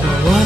อ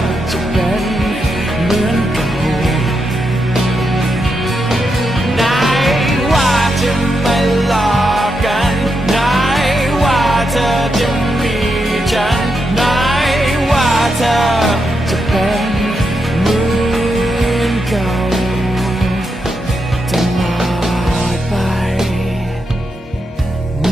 to bear.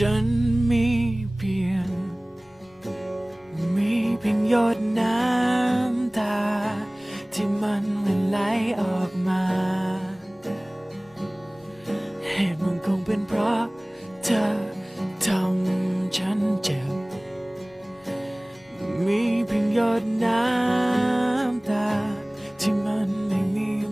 ฉันมีเพียง มีเพียงหยด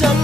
ฉัน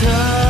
น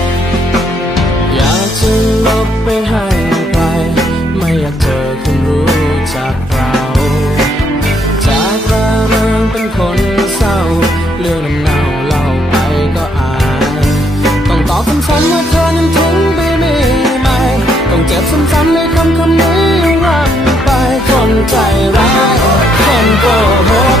จำในคำคำนี้ว่างไปคนใจร้ายคนโกหก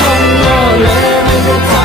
คนโลเลไม่ได้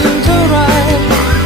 เ็นเท่าไร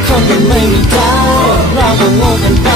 เขาก็ไม่มีใจเราก็งงกันไป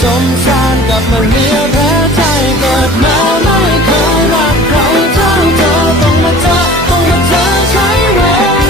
สมสารกับมาเรียแพ้ใจเกิดมาไม่เคยรักใครเท่าเธอต้องมาเจอต้องมาเจอใช้เวล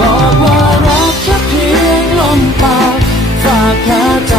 บอกว่ารักแค่เพียงลมปากฝากแค่ใจ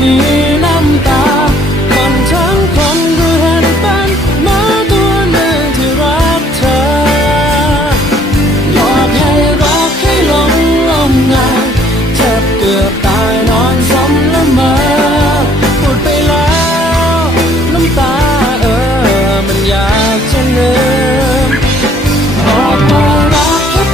มีน้ำตา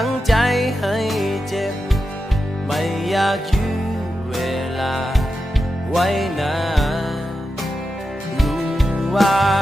ังใจให้เจ็บ ไม่อยากยื้อเวลาไว้นานรู้ว่า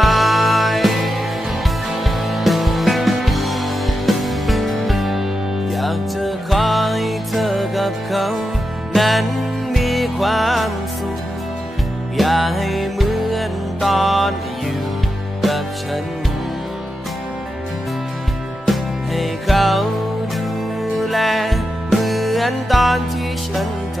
มือนตอนที่ฉันท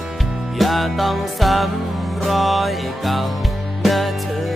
ำ อย่าต้องซ้ำรอยเก่านะเธอ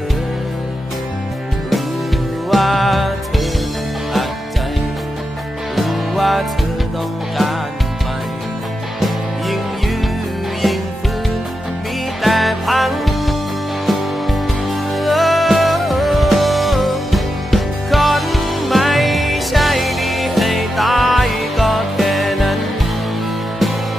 รู้ว่าเธออัดใจ รู้ว่าเธอ